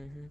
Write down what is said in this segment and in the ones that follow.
Mm-hmm.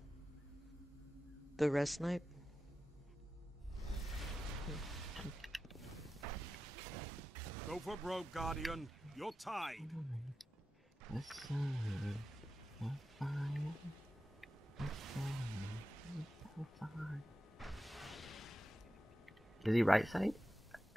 The rest snipe? Go for broke, Guardian. You're tied. The sun will find the sun will find. Is he right side?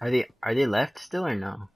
Are they are they left still or no?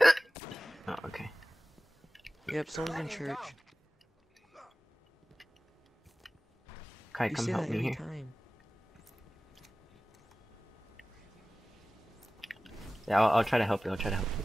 oh, okay. Yep, someone's in church. Kai, You come help me here. time. Yeah, I'll, I'll try to help you. I'll try to help you.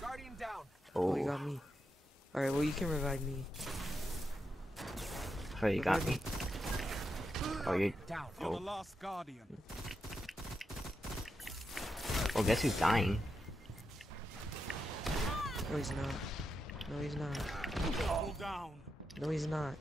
Guardian down. Oh, oh you Oh, got me. Alright, well you can revive me. sorry, you got revive me. Oh, you. Down. Oh. You're Oh. the last Guardian. Oh, guess who's dying? No, he's not. No, he's not. Double. No, he's not.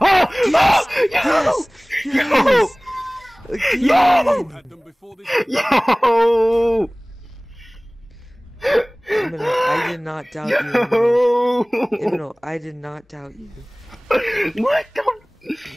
Oh! oh! Yes! Yo! Yes! Again! Had them before this. Yo! Yo! Emino, I did not doubt you. Emino. Yo! Emino, I did not doubt you. What the?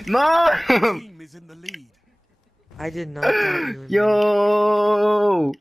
Mom! Team is in the lead. I did not doubt you. Emino. Yo!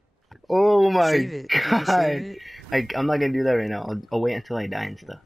Oh my Save it. God! save it? I, I'm not gonna do that right now. I'll, I'll wait until I die and stuff.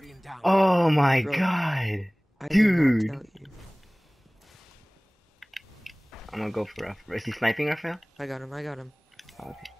Guardian down. Oh my Bro. god! Dude. did not doubt you. I'm gonna go for Raphael. Is he sniping Raphael? I got him, I got him. Oh, okay.